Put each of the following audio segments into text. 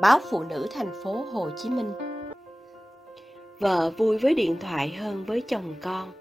báo Phụ nữ thành phố Hồ Chí Minh. Vợ vui với điện thoại hơn với chồng con.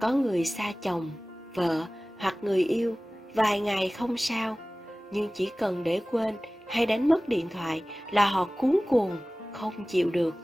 Có người xa chồng, vợ hoặc người yêu vài ngày không sao, nhưng chỉ cần để quên hay đánh mất điện thoại là họ cuốn cuồng, không chịu được.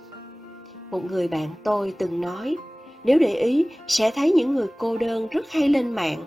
Một người bạn tôi từng nói, nếu để ý sẽ thấy những người cô đơn rất hay lên mạng.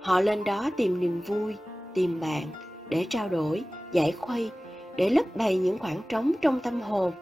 Họ lên đó tìm niềm vui, tìm bạn để trao đổi, giải khuây để lấp đầy những khoảng trống trong tâm hồn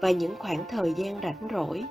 và những khoảng thời gian rảnh rỗi.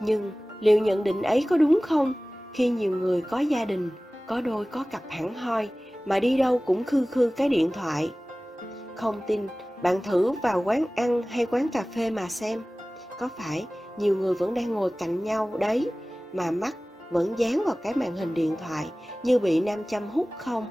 Nhưng liệu nhận định ấy có đúng không khi nhiều người có gia đình, có đôi có cặp hẳn hoi mà đi đâu cũng khư khư cái điện thoại? Không tin, bạn thử vào quán ăn hay quán cà phê mà xem. Có phải nhiều người vẫn đang ngồi cạnh nhau đấy mà mắt vẫn dán vào cái màn hình điện thoại như bị nam châm hút không?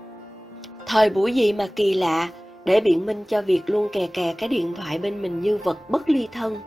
Thời buổi gì mà kỳ lạ để biện minh cho việc luôn kè kè cái điện thoại bên mình như vật bất ly thân.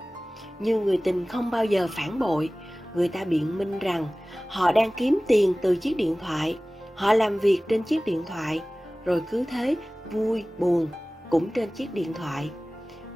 Như người tình không bao giờ phản bội, người ta biện minh rằng họ đang kiếm tiền từ chiếc điện thoại, họ làm việc trên chiếc điện thoại, rồi cứ thế vui, buồn cũng trên chiếc điện thoại.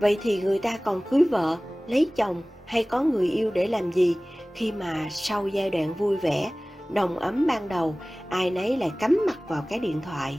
Vậy thì người ta còn cưới vợ, lấy chồng hay có người yêu để làm gì khi mà sau giai đoạn vui vẻ, đồng ấm ban đầu, ai nấy lại cắm mặt vào cái điện thoại.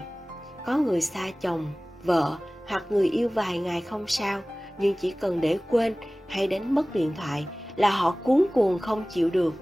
Có người xa chồng, vợ hoặc người yêu vài ngày không sao, nhưng chỉ cần để quên hay đánh mất điện thoại là họ cuốn cuồng không chịu được.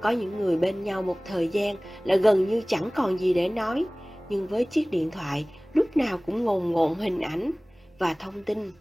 Có những người bên nhau một thời gian là gần như chẳng còn gì để nói, nhưng với chiếc điện thoại lúc nào cũng ngồn ngộn hình ảnh và thông tin.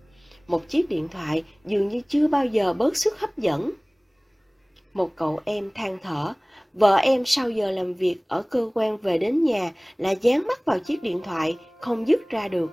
Một chiếc điện thoại dường như chưa bao giờ bớt sức hấp dẫn. Một cậu em than thở, vợ em sau giờ làm việc ở cơ quan về đến nhà là dán mắt vào chiếc điện thoại, không dứt ra được.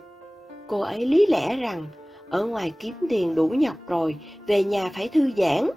Cô ấy lý lẽ rằng, ở ngoài kiếm tiền đủ nhọc rồi, về nhà phải thư giãn.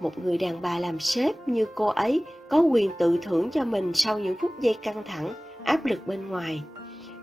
Một người đàn bà làm sếp như cô ấy có quyền tự thưởng cho mình sau những phút giây căng thẳng, áp lực bên ngoài.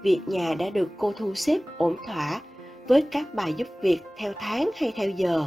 Việc nhà đã được cô thu xếp ổn thỏa với các bài giúp việc theo tháng hay theo giờ.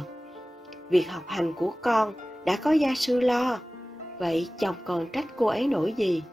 Việc học hành của con đã có gia sư lo, vậy chồng còn trách cô ấy nổi gì?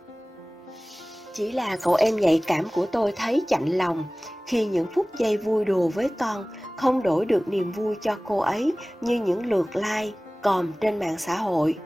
Chỉ là cậu em nhạy cảm của tôi thấy chạnh lòng khi những phút giây vui đùa với con không đổi được niềm vui cho cô ấy như những lượt like, còm trên mạng xã hội.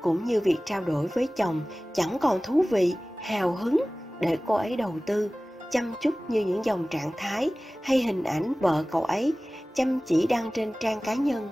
Cũng như việc trao đổi với chồng chẳng còn thú vị, hào hứng để cô ấy đầu tư, chăm chút như những dòng trạng thái hay hình ảnh vợ cậu ấy chăm chỉ đăng trên trang cá nhân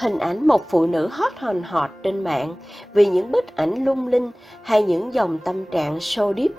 hình ảnh một phụ nữ hot hòn hot trên mạng vì những bức ảnh lung linh hay những dòng tâm trạng show deep.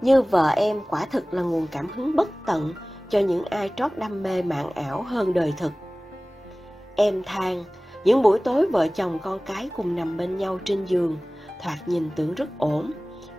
Như vợ em quả thực là nguồn cảm hứng bất tận cho những ai trót đam mê mạng ảo hơn đời thực. Em than, những buổi tối vợ chồng con cái cùng nằm bên nhau trên giường, thoạt nhìn tưởng rất ổn,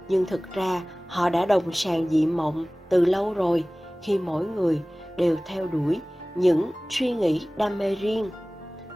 nhưng thực ra họ đã đồng sàng dị mộng từ lâu rồi khi mỗi người đều theo đuổi những suy nghĩ đam mê riêng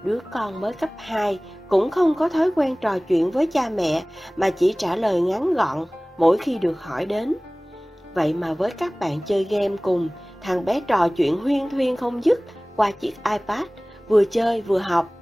đứa con mới cấp 2 cũng không có thói quen trò chuyện với cha mẹ mà chỉ trả lời ngắn gọn mỗi khi được hỏi đến. Vậy mà với các bạn chơi game cùng, thằng bé trò chuyện huyên thuyên không dứt qua chiếc iPad, vừa chơi vừa học.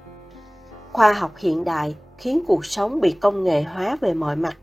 Khoa học hiện đại khiến cuộc sống bị công nghệ hóa về mọi mặt.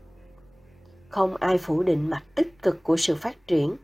Không ai phủ định mặt tích cực của sự phát triển,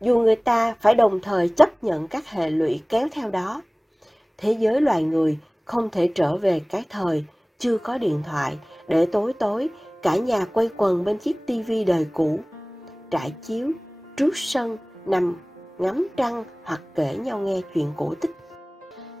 dù người ta phải đồng thời chấp nhận các hệ lụy kéo theo đó. Thế giới loài người không thể trở về cái thời, chưa có điện thoại, để tối tối, cả nhà quay quần bên chiếc tivi đời cũ. Trải chiếu, trước sân, nằm, ngắm trăng hoặc kể nhau nghe chuyện cổ tích.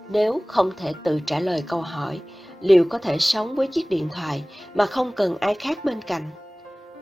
Nếu không thể tự trả lời câu hỏi, liệu có thể sống với chiếc điện thoại mà không cần ai khác bên cạnh,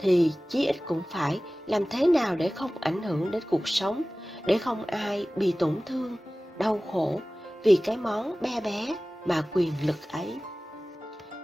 thì chí ít cũng phải làm thế nào để không ảnh hưởng đến cuộc sống, để không ai bị tổn thương, đau khổ vì cái món bé bé mà quyền lực ấy.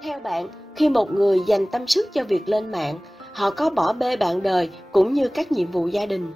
Theo bạn, khi một người dành tâm sức cho việc lên mạng, họ có bỏ bê bạn đời cũng như các nhiệm vụ gia đình.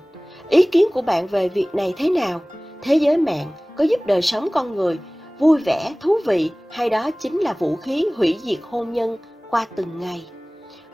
Ý kiến của bạn về việc này thế nào? Thế giới mạng có giúp đời sống con người vui vẻ, thú vị hay đó chính là vũ khí hủy diệt hôn nhân qua từng ngày?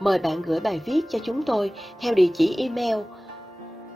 Mời bạn gửi bài viết cho chúng tôi theo địa chỉ email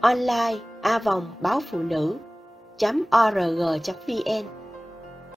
online a vòng báo phụ nữ org vn